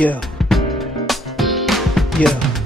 Yeah. Yeah.